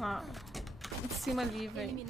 Ah, em cima ali, velho.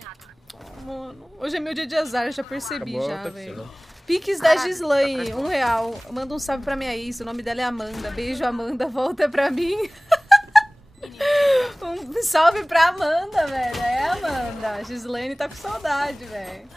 Mano, hoje é meu dia de azar, já percebi Acabou, já, tá velho. Né? Piques da Gislaine, um real. Manda um salve pra minha ex, o nome dela é Amanda. Beijo, Amanda, volta pra mim. um salve pra Amanda, velho. É, Amanda. A Gislaine tá com saudade, velho.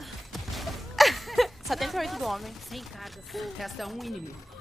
78 do homem. Sem cargas. Resta um inimigo.